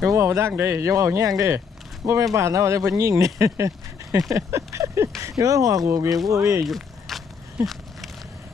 อย่าเว่าดังเด้อย่าเว่าแห้งเด้ว่าไม่นบาดนะว่าจะเป็นยิ่งนี่อย่าหัวกูมีกูมีอยู่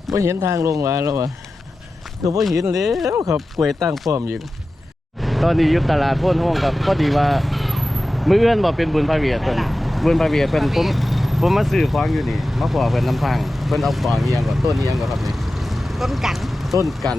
ไม่เห็นทางลงมาแล้ววะก็ไม่เห็นแล้วครับกล้วยตั้งป้อมอยู่ตอนนี้อยู่ตลาดโพ่นห้องครับพอดีว่ามื้อเอื้อนบอกเป็นบุญพระเวียดเพิ่นบุญพระเวียดเพิ่นผมผมมาซื้อของอยู่นี่มาขอเพิ่นน้ำพังเพิ่นเอาของเอียงก่อนต้นเอียงก่อนครับนี่ต้นกัน ต้นกัน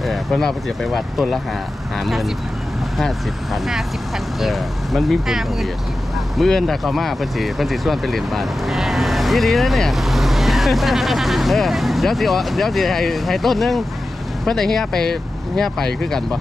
เออเพิ่นว่าเพิ่นสิไปวัดต้นละหาหาหมื่น ห้าสิบพันห้าสิบพันเอกีบอมันมีบุญห้าหพระมื่นเวียดกีบมื้ออื่นถ้าเขามาเพิ่นสิเพิ่นสิชวนไปเล่นบ้านอีหลีแล้วเนี่ย เออเดี๋ยวสิเอาเดี๋ยวสิให้ให้ต้นหนึงเพิ่นได้เฮียไปเฮียไปคือกันบ่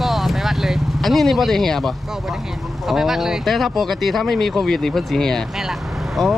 ก็ไปวัดเลย อันนี้นี่บ่ได้เฮียบ่ก็บริเวณก็ไปวัดเลย อ๋อแต่ถ้าปกติถ้าไม่มีโควิดนี่เพิ่นสิเฮียแม่นละ อ๋อ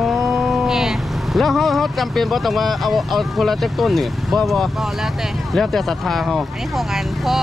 เฮียแล้วเฮาเฮาจำเป็นบ่ต้องว่าเอาเอาคนละจักต้นนี่บ่บ่ก็แล้วแต่ แล้วแต่ศรัทธาเฮาอันนี้ของอันพ่อ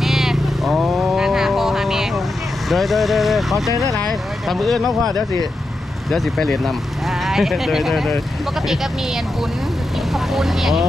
แม่อ๋อ การหาพ่อหาแม่ เด้อเด้อเด้อเด้อขอใจหลายๆทำมืออื่นมาพ่อเดี๋ยวสิเดี๋ยวสิไปเรียนนำได้เด้อเด้อเด้อปกติก็มีอันปุ้นกินข้าวปุ้นเนี่ยอ๋อ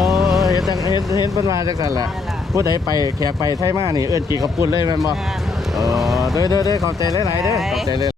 เห็นจังเห็นเห็นเพิ่นมาจังซั่นแหละนั่นล่ะ ผู้ใดไปแขกไปไทยมานี่เอิ้นกี่กระปุ่นเลยแม่นบ่ อ๋อเด้อเด้อเด้อขอบใจหลายๆเด้อขอบใจเลย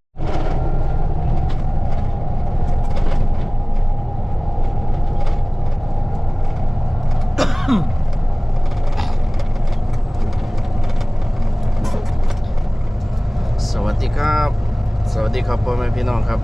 สวัสดีครับ สวัสดีครับ พี่น้องครับ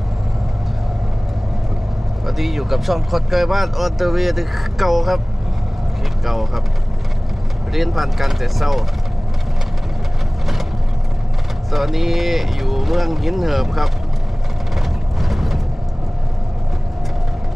วันนี้อยู่กับช่องคดเกยบ้านออนเตอร์เวย์เก่าครับที่เก่าครับ เรียนผ่านกันแต่เศร้า ตอนนี้อยู่เมืองหินเหิบครับ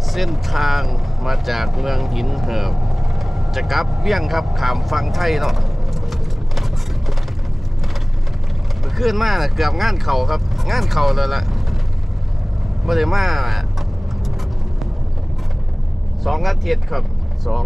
เส้นทางมาจากเมืองหินเหิบ จะกลับเวียงครับขามฟังไทยเนาะเมื่อคืนมาน่ะเกือบงานเข่าครับ งานเข่าเลยละ ไม่ได้มาสองอาทิตย์ครับสอง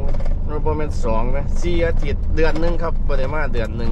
เราประมาณสองนะสี่อาทิตย์เดือนหนึ่งครับบริมาเดือนหนึ่ง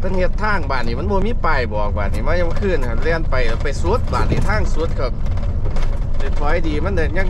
เป็นเฮ็ดทางบ้านนี่มันบ่มีป้ายบอกบ้านนี่มายังขึ้นครับเลียนไปไปสุดบ้านนี่ทางสุดครับแต่ถอยดีมันแต่ยัง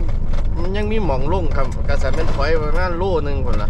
ยังมีหมองลงครับกระสันเป็นถอยประมาณโลหนึ่งคนละ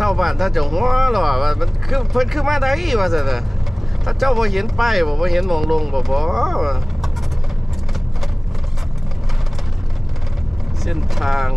เศร้าบ้านถ้าจะหัวหรอว่ามันคือเพิ่นคือมาได้ว่าซั่นะถ้าเจ้าบ่เห็นป้ายบ่บ่เห็นมองลงบ่บ่เส้นทาง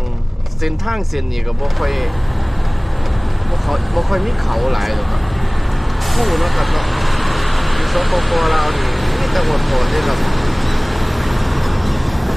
เส้นทางเส้นนี้ก็บ่ค่อยบ่เขาบ่ค่อยมีเขาหลายหรอกครับผู้เนาะครับเนาะอยู่สปปลาวนี่มีแต่โหดๆเด้ครับ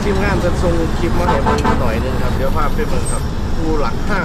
ทีมงานจะส่งคลิปมาให้เบิ่งหน่อยหนึงครับ เดี๋ยวพาไปเบิ่งครับผู้หลักห้า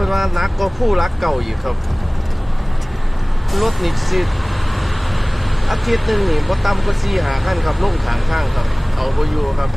เพิ่นว่านักกว่าผู้หลักเก่าอีกครับ รถนี่สิอาทิตย์หนึ่งนี่บ่ต่ำกว่าสี่หาขั้นครับลงขางข้างครับ เอาบ่อยู่ครับ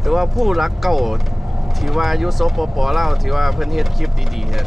แต่ว่าผู้รักเก่าที่ว่ายู่สปปเล่าที่ว่าเพิ่นเฮ็ดคลิปดีๆเนี่ย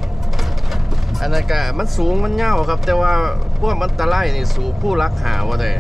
อันนั้นก็มันสูงมันยาครับ แต่ว่าพวกมันตะไลนี่สู่ผู้รักหาว่าได้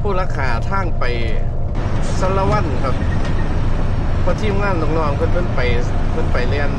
ผู้รักหาทางไปสารวันครับ พอทีมงานน้องๆเพิ่นเพิ่นไปเพิ่นไปเรียน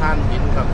ท่านหินครับ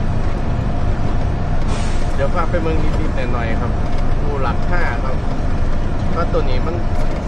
เดี๋ยวพาไปเมืองนิดๆหน่อยๆครับดูหลักห้าครับว่าตัวนี้มัน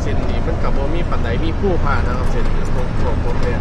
เส้นนี้มันกับโบมีปันไดมีผู้ผ่านนะครับเส้นนี้พวกพวกพวกเนี่ย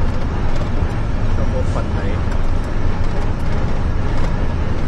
กับโบปันได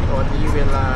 ตอนนี้เวลา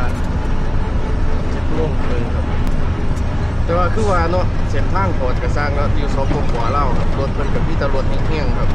เจ็ดโมงครึ่งครับแต่ว่าคือว่าเนาะเส้นทางโหดกระสร้างแล้วอยู่สองปหัวเล่าครับรถมันกับพี่ตำรวจเฮี้ยงครับ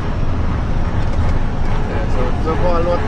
เออส่วนเฉพาะรถ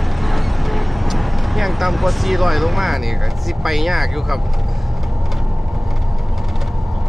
เพียงต่ำกว่า400ลงมานี่ก็สิไปยากอยู่ครับ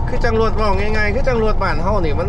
คือจังรวดว่าง่ายๆคือจังรวดบ้านเฮานี่มัน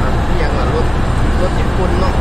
อ่อย่างละรถรถญี่ปุ่นเนาะ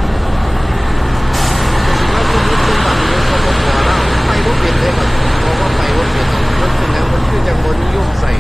แต่สิว่าคุณรถเป็นแบบนี้เขาบอกว่าเราไปบ่เป็นเลยครับเพราะว่าไปบ่เป็นรถเป็นหยังมันคือจังบ่นิยมใส่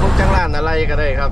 พวกจังร้านอะไรก็ได้ครับ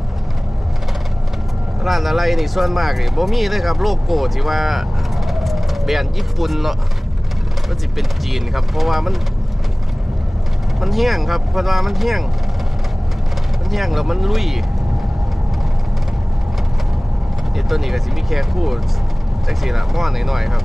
ร้านอะไรนี่ส่วนมากนี่บ่มีเลยครับโลโก้ที่ว่าแบรนด์ญี่ปุ่นเนาะมันสิเป็นจีนครับ เพราะว่ามัน มันแห้งครับเพราะว่ามันแห้งมันแห้งแล้วมันลุยเดี๋ยวตัวนี้ก็สิมีแค่คู่จักสีละม้อหน่อยๆครับ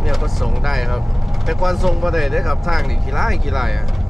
เนี่ยก็ส่งได้ครับ แต่ก่อนส่งบ่ได้เด้ครับทางนี่ขี้ร้ายขี้ร้อะ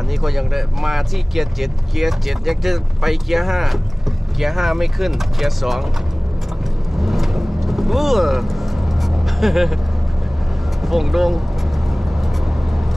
อันนี้ก็ยังได้มาที่เกียร์เจ็ดเกียร์เจ็ดยังจะไปเกียร์ห้าเกียร์ห้าไม่ขึ้น เกียร์สองอู้ฝงดง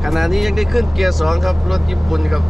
ขณะนี้ยังได้ขึ้นเกียร์สองครับ รถญี่ปุ่นครับ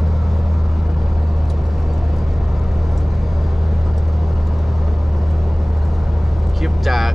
คลิปจาก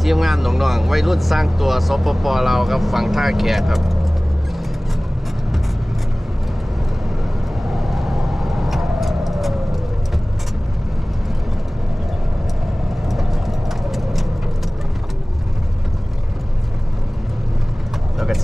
ทีมงานหนองๆวัยรุ่นสร้างตัวสปปเราครับฝั่งท่าแขกครับ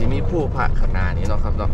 สิมีผู้พระข้างหน้านี้เนาะครับเนาะ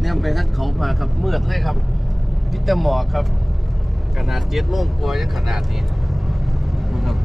เนี่ยไปทัดเขาพาครับเมืดเลยครับพิตหมอกครับ ขนาดเจ็ดโมงกว่ายังขนาดนี้นะครับ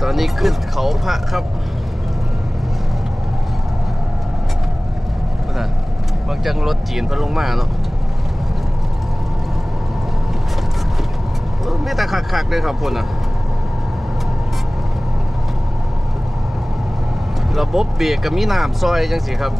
ตอนนี้ขึ้นเขาพระครับนะ บางจังรถจีนพิ่นลงมาเนาะเออมีแต่คักๆเลยครับพุ่นอะระบบเบรกกับมีน้ำซอยจังสิครับ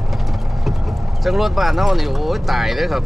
จังรถบ้านเฮานี่โอ้ยตายเลยครับ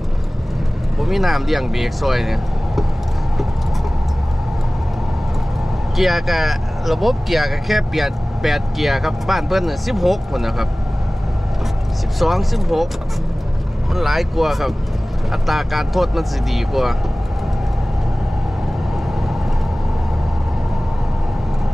ผมมีน้ำเลี้ยงเบรกซอยเนี่ยเกียร์กับระบบเกียร์ก็แค่เปลี่ยนแปดเกียร์ครับบ้านเพิ่นน่ะ16คนนะครับ12 16 มันหลายกว่าครับ อัตราการโทษมันสิดีกว่า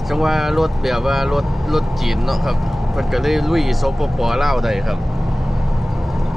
จังว่ารถแบบว่ารถรถจีนเนาะครับเพิ่นก็เลยลุยสปปลาได้ครับ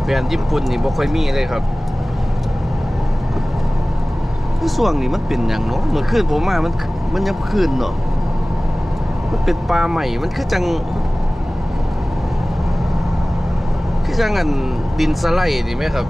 แบรนด์ญี่ปุ่นนี่บ่ค่อยมีเลยครับช่วงนี้มันเป็นหยังเนาะเหมื่อคืนผมมามันมันยังคืนเนาะมันเป็นปลาใหม่มันคือจัง คือจังอันดินสไลด์นี่ไหมครับ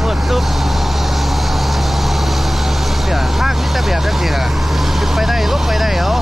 หมดซุปเนี่ยภาคนี้แต่แบบนั้นสินะขึ้นไปได้ลงไปได้เหรอ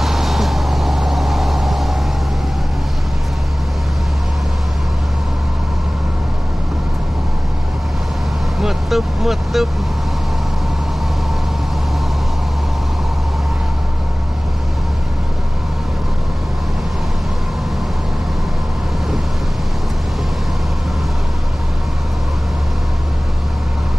มืดตึ๊บมืดตึ๊บ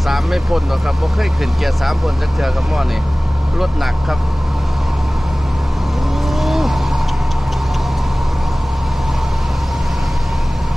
ร์สามไม่พ้นหรอกครับเพราะเคยขึ้นเกียร์สามพ้นจักเทือครับหม้อนี่รถหนักครับอู้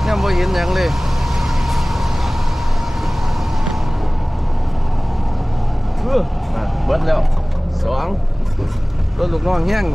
ยังบ่เห็นหยังเลยเอออะเบิดแล้วสองรถลูกน้องแห้ง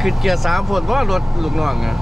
ขึ้นเกียร์สามพ้นว่ารถลูกน้องอะ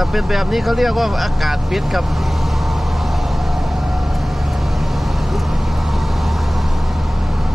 อู้แต่เป็นแบบนี้เขาเรียกว่าอากาศปิดครับ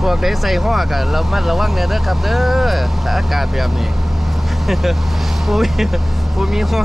พวกได้ใส่ห้อกันเรามัดระวังเนี่ยเด้อครับ เด้อแต่อากาศแบบนี้ผู้มีผู้มีห้อ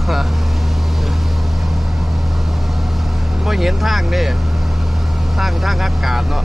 ไม่เห็นทางเด้ทางทางอากาศเนาะ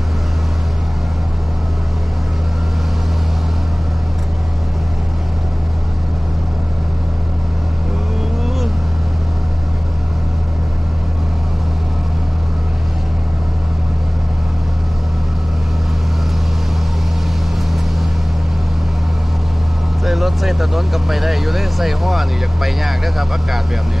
ใส่รถใส่ถนนก็ไปได้อยู่ได้ใส่ห้อนี่อยากไปยากนะครับ อากาศแบบนี้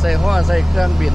ใส่ห้อใส่เครื่องบิน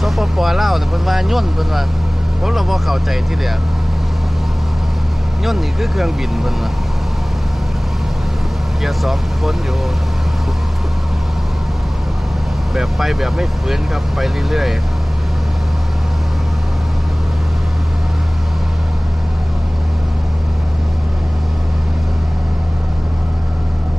สปปลาเนี่ยเพิ่นว่าย่นเพิ่นว่าผมเราบ่เข้าใจที่เดียวย่นนี่คือเครื่องบินเพิ่นว่าเกียร์สองคนอยู่ แบบไปแบบไม่ฝืนครับไปเรื่อยๆ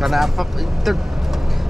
ขนาดตะ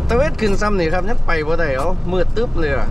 ตะเวทขึ้นซ้ำนี่ครับยังไปบ่ได้เอามืดตึ๊บเลยอะ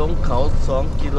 ลงเขาสองกิโล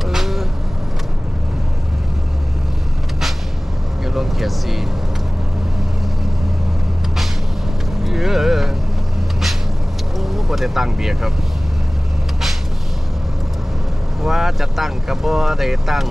เอยู่ลงเกียร์สี่เออโอ้บ่ได้ตั้งเบียร์ครับ ว่าจะตั้งกระบอได้ตั้ง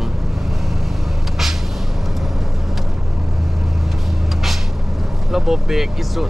ระบบเบรกอิสุ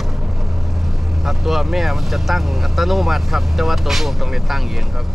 36ถ้าตัวแม่มันจะตั้งอัตโนมัติครับ แต่ว่าตัวลูกต้องได้ตั้งเองครับ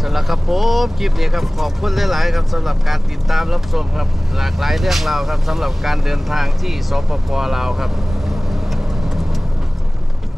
สำหรับครับผมคลิปนี้ครับขอบคุณหลาย ๆ ครับสำหรับการติดตามรับชมครับหลากหลายเรื่องราวครับสำหรับการเดินทางที่สปปลาวครับ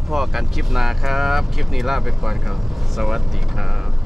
พ่อกันคลิปหน้าครับ คลิปนี้ลาไปก่อนครับ สวัสดีครับ